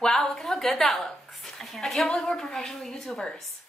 Wow, look at how good that looks. I can't. I can't believe we're professional YouTubers.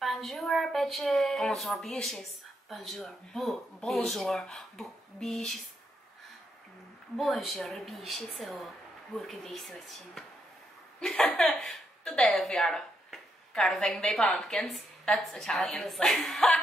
Bonjour, bitches. Bonjour, bitches. Bonjour. Bo- bonjour, bo- bitches. Bonjour, bitches. Och burkebiswitchen. Today we are carving the pumpkins. That's Italian. It was like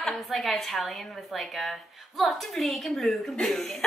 it was like Italian with like a lot of bleak and blue and blue.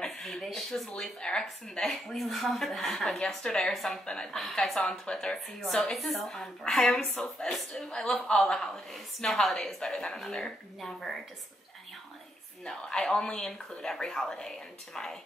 like it was Leif Erikson Day. We love like that. yesterday or something. I think I saw on Twitter. So you So are it's just, so on brand. I am so festive. I love all the holidays. No holiday is better than another. You never disclude any holidays. No, I only include every holiday into my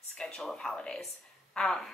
schedule of holidays. Um,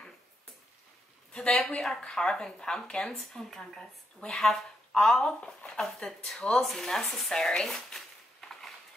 today we are carving pumpkins. Punkankas. We have all of the tools necessary,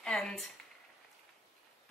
and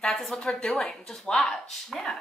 that is what we're doing. Just watch. Yeah.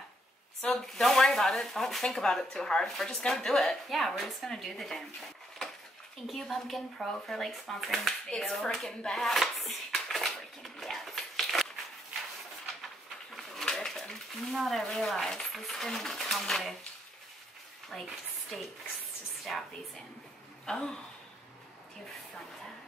So don't worry about it. Don't think about it too hard. We're just gonna do it. Yeah, we're just gonna do the damn thing. Thank you, Pumpkin Pro, for like sponsoring this video. It's freaking bats. freaking yes. Ripping. You know what I realized? This didn't come with like stakes to stab these in. Oh Do you feel that?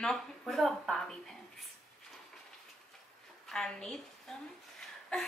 no, What about bobby pins? I need them.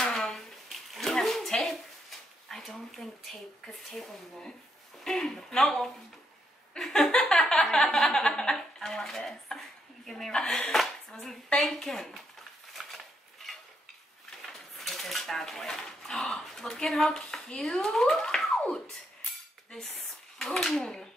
um, we have tape. I don't think tape, because tape will move. No. I want this. You give me right. I wasn't thinking. Let's get this bad boy. Look at how cute this spoon is.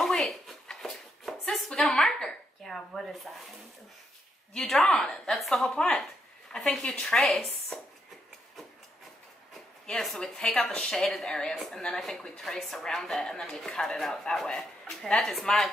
Oh wait, sis, we got a marker. Yeah, what is that going to do? You draw on it. That's the whole point. I think you trace. Yeah, so we take out the shaded areas, and then I think we trace around it, and then we cut it out that way. Okay. That is my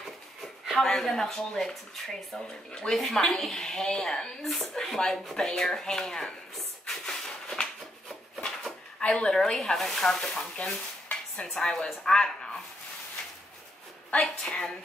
How are we gonna hold it to trace over the with my hands, my bare hands. I literally haven't carved a pumpkin since I was, I don't know, like 10.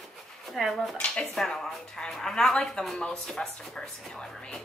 Okay, I love that. It's been a long time. I'm not like the most festive person you'll ever meet.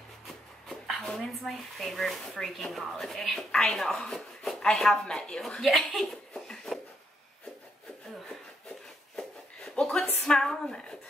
Halloween's my favorite freaking holiday. I know. I have met you. Yeah. Well, quit smiling it.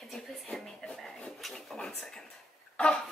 Could you please hand me the bag? One second. Oh,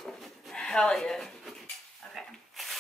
hell yeah. Okay.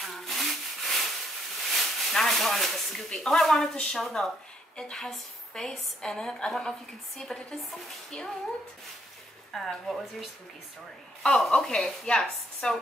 Um, Now I go into the Scoopy. Oh, I wanted to show though. It has face in it. I don't know if you can see, but it is so cute. uh, what was your spooky story? Oh, okay. Yes. So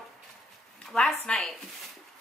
last night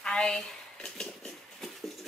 I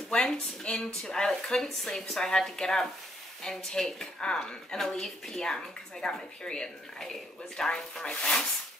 went into I like couldn't sleep, so I had to get up and take um, an Aleve PM because I got my period and I was dying for my cramps.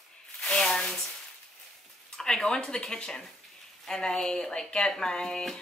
And I go into the kitchen and I like get my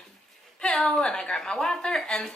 pill and I grab my water and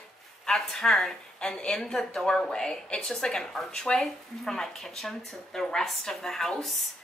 I turn and in the doorway, it's just like an archway from my kitchen to the rest of the house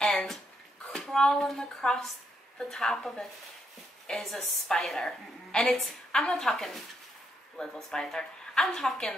and crawling across the top of it is a spider. And it's, I'm not talking little spider. I'm talking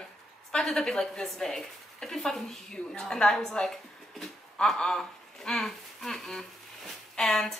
spider that'd be like this big. It'd be fucking huge. No. And I was like, uh-uh. Mm, mm-mm. And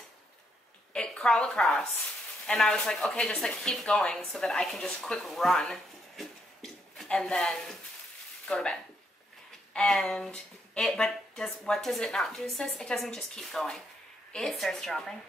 it crawled across. And I was like, okay, just like keep going so that I can just quick run and then go to bed. And it, but does what does it not do, sis? It doesn't just keep going. It It starts dropping.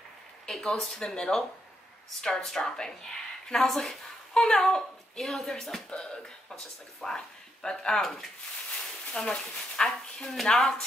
it goes to the middle, starts dropping. And I was like, oh no, ew, there's a bug. Well, it's just like a fly. But um, I'm like, I cannot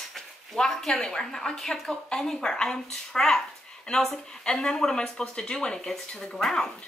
walk anywhere. Now I can't go anywhere. I am trapped. And I was like, and then what am I supposed to do when it gets to the ground?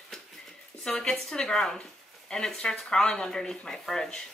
So it gets to the ground and it starts crawling underneath my fridge.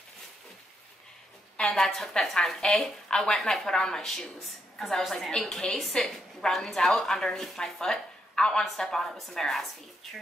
And that took that time. A, I went and I put on my shoes. Because I was like, in case it runs out underneath my foot, I don't want to step on it with some bare ass feet. True.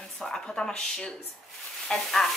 And so I put on my shoes and I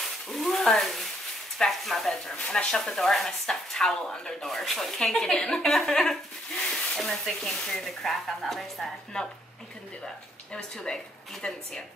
run back to my bedroom. And I shut the door and I stuck towel under door so it can't get in. Unless it came through the crack on the other side. nope, I couldn't do that. It was too big. You didn't see it.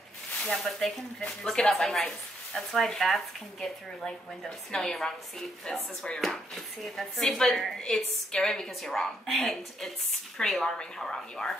Yeah, but they can fit Look it up, I'm right. That's why bats can get through like windows. No, you're wrong. See, this is where you're wrong. See, that's See, but are it's scary because you're wrong, and it's pretty alarming how wrong you are.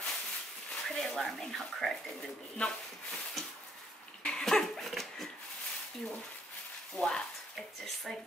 pretty alarming how correct it will be. Nope. you. What? It just like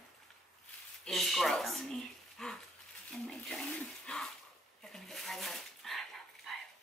Is gross. on me. In my giant. You're gonna get pregnant.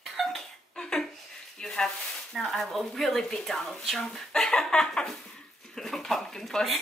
Pumpkin. You have Now I will really be Donald Trump. pumpkin puss.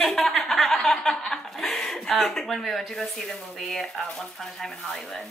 um, when we went to go see the movie uh, Once Upon a Time in Hollywood,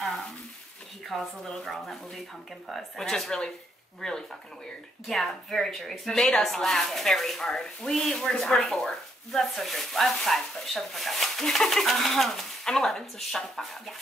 um, he calls the little girl in that movie Pumpkin Puss. Which I- is really, really fucking weird. yeah, very true. Made us laugh kids. very hard. We were Because we're four. That's so true. I'm five, but shut the fuck up. um, I'm 11, so shut the fuck up. yeah,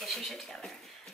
get your shit together.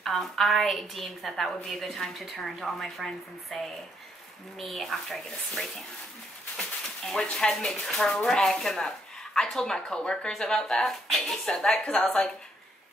Um, I deemed that that would be a good time to turn to all my friends and say, me after I get a spray tan. Which had me cracking up. I told my coworkers about that. That you said that because I was like,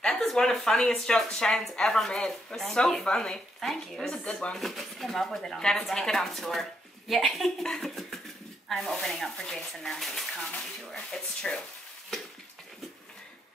that is one of the funniest jokes Shane's ever made. It was Thank so you. funny. thank you. It was a good one. Came up with it on Gotta take it on tour. Yeah. I'm opening up for Jason Matthews comedy tour. It's true.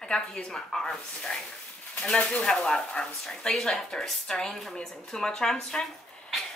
I got to use my arm strength. And I do have a lot of arm strength. I usually have to restrain from using too much arm strength.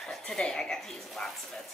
But today I got to use lots of it.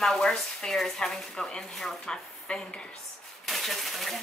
My worst fear is having to go in here with my fingers. It's just broken.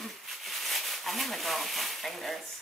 I'm gonna go with my fingers.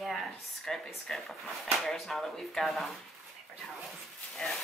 Yeah. Scrapey scrape with my fingers now that we've got um Paper towels. yeah.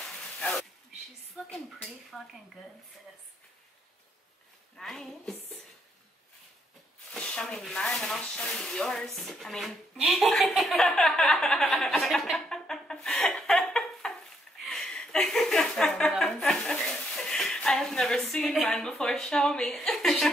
Oh She's looking pretty fucking good, sis. nice. Show me mine and I'll show you yours. I mean never seen mine before. Show me. Show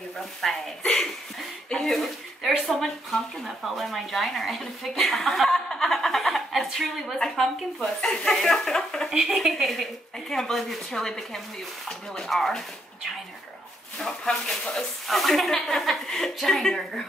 you real fast. There was so much pumpkin that fell by my giner. I had to pick it up. I truly was a pumpkin puss today. I can't believe you truly became who you really are. Giner girl. Oh, pumpkin puss. Giner girl.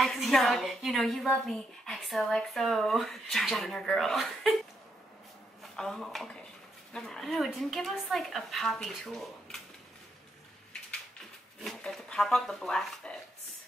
X, you, know, No. you know you love me. XOXO. Giner girl. Oh, okay. Never I mind. don't know, it didn't give us like a poppy tool. I got to pop out the black bits.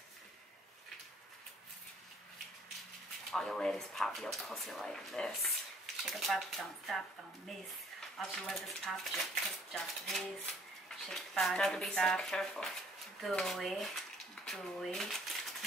All you ladies pop your pussy like this. Shake a pop, don't stop, don't miss. All you let this pop, just push, just this. Shake body, Gotta don't be so careful. Do it, do it,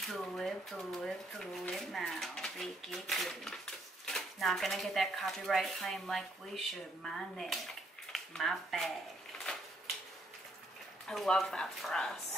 do it, do it, do it now. Make it good. Not gonna get that copyright claim like we should. My neck, my bag. I love that for us.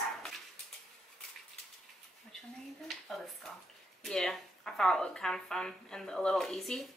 Which one are you doing? Oh, the skull. Yeah, I thought it looked kind of fun and a little easy.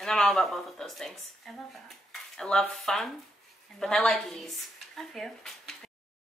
And I'm all about both of those things. I love that. I love fun, And but love- I like ease. I feel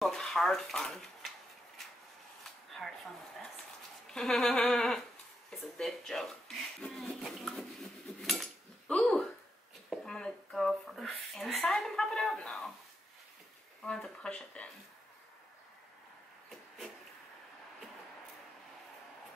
I love hard fun. hard fun the best. it's a dick joke. Ooh! I'm gonna go from the inside and pop it out? No. I want to push it in.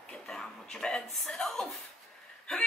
Get down with your bad self. I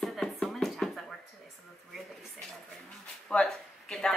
said that so many times at work today, so it's weird that you say that right now. What?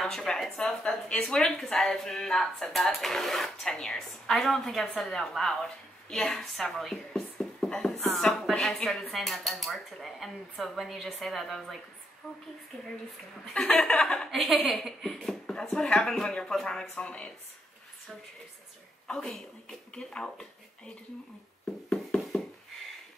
Get down with your bad self? That is weird because I have not said that in like 10 years. I don't think I've said it out loud in Yeah. several years. That is Um, so but I started saying that at work today, and so when you just say that, I was like, spooky, scary, scary. That's what happens when you're platonic soulmates. so true, sister. Okay, like get, get out. I didn't like.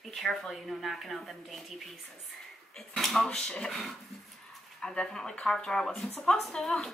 Be careful, you know, knocking out them dainty pieces. It's oh shit. I definitely carved where I wasn't supposed to.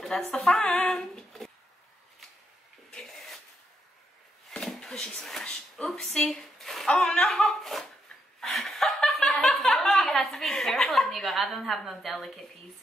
But that's the fun. Pushy smash. Oopsie. Oh no. I told you you have to be careful, and you go, I don't have no delicate pieces.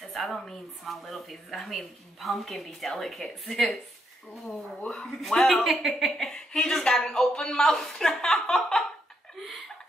Sis, I don't mean small little pieces. I mean pumpkin be delicate, sis. Ooh. Well, he just got an open mouth now.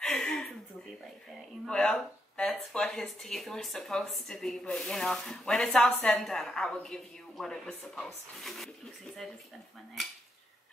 Sometimes do be like that, you know. well, that's what his teeth were supposed to be, but you know, when it's all said and done, I will give you what it was supposed to be. Oopsies, I just bent my neck.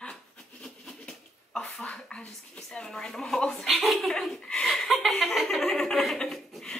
Oh fuck! I just keep stabbing random holes.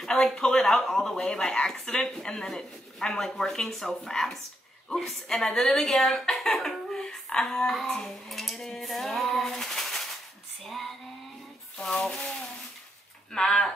I like pull it out all the way by accident, and then it. I'm like working so fast. Oops! And I did it again. I did it again. So my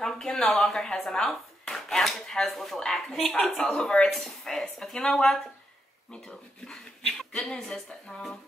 pumpkin no longer has a mouth, and it has little acne spots all over its face. But you know what? Me too. Good news is that now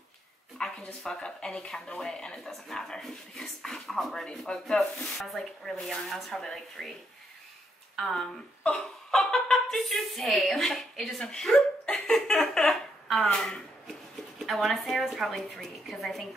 I can just fuck up any kind of way, and it doesn't matter because I'm already fucked up. I was like really young. I was probably like three. Um, Did you same. It just went. Um, I want to say I was probably three because I think,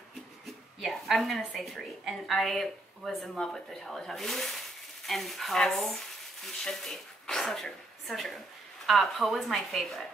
yeah, I'm gonna say three. And I was in love with the Teletubbies, and Po. Yes, you should be. So true, so true. Uh, Po was my favorite,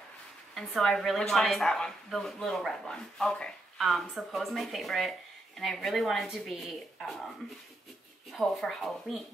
and so I really Which wanted that one? the little red one. Okay. Um, so Po's my favorite, and I really wanted to be um, Po for Halloween.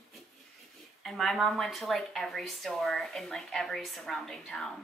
And my mom went to like every store in like every surrounding town,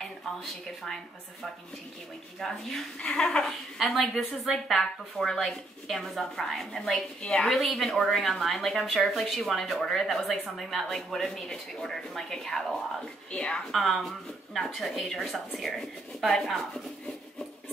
and all she could find was a fucking Tinky Winky costume. and like this is like back before like Amazon Prime, and like Yeah. really even ordering online. Like I'm sure if like she wanted to order it, that was like something that like would have needed to be ordered from like a catalog Yeah. um not to age ourselves here but um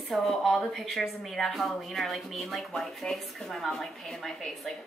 so all the pictures of me that halloween are like me in like white face because my mom like painted my face like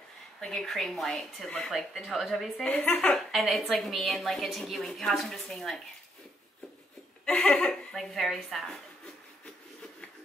like a cream white to look like the teletubbies face and it's like me in like a tinky winky costume just being like like very sad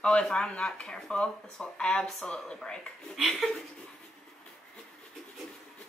oh, if I'm not careful, this will absolutely break.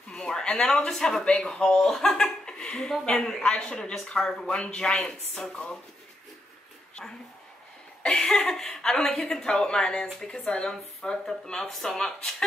More, and then I'll just have a big hole. we love that and. I should have just carved one giant circle. I don't think you can tell what mine is because I done fucked up the mouth so much.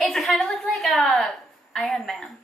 it's kind of looked like a iron man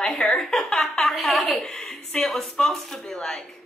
Where? Hey. See, it was supposed to be like.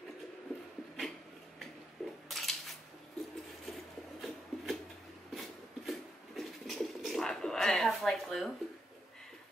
Do you have like glue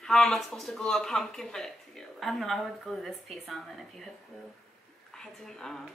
how am I supposed to glue a pumpkin back together? i don't know i would glue this piece on then if you had glue I do not. know.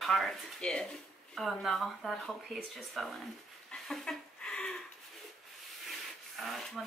hard Yeah. Oh no, that whole piece just fell in.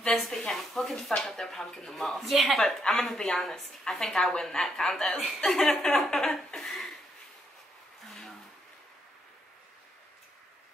This became who can fuck up their pumpkin the most. Yeah. But I'm gonna be honest. I think I win that contest.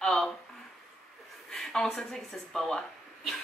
Oh. Almost looks like it says boa.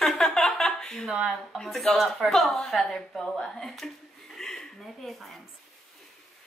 You know, I almost It's a ghost. slept for Boa. a feather boa. Maybe if I am.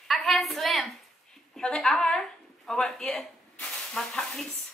I can't swim. Here they are. Oh, what? Yeah. My puppies.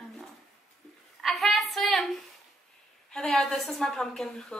Oh no. I can't swim. Here they are. This is my pumpkin who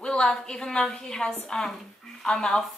we love, even though he has um a mouth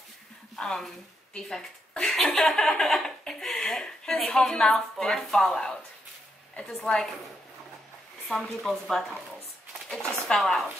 um defect. His whole mouth did fall out. It is like some people's buttholes. It just fell out.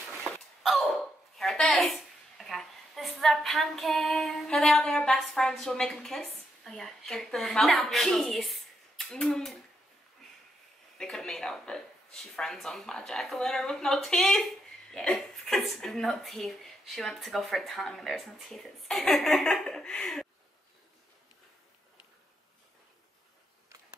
Oh, here it is. Okay. This is our pumpkin. Here they are. They are best friends. Should we make them kiss? Oh yeah. Sure. Get the mouth. Now peace. Mm. They could have made out, but she friends on my jack o' lantern with no teeth. Yeah. Because no teeth. She went to go for a tongue and there's no teeth. It's scared her.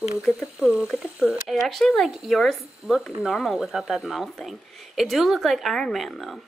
Look at the boo, look at the boo. It actually, like, yours look normal without that mouth thing. It do look like Iron Man, though.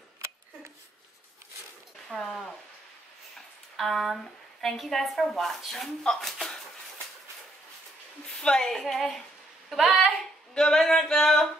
Um, thank you guys for watching. Fight. Okay. Goodbye. Goodbye, Nico.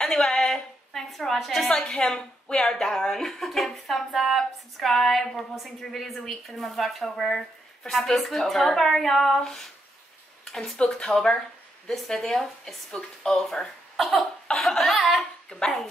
Anyway, Thanks for watching. just like him, we are done. give thumbs up, subscribe. We're posting three videos a week for the month of October. For Happy Spooktober. Spooktober, y'all. And Spooktober, this video is spooked over. Bye. Goodbye.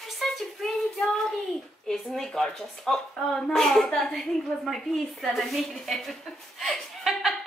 You're such a pretty doggy. Isn't it gorgeous? Oh. Oh no, that I think was my piece that I needed.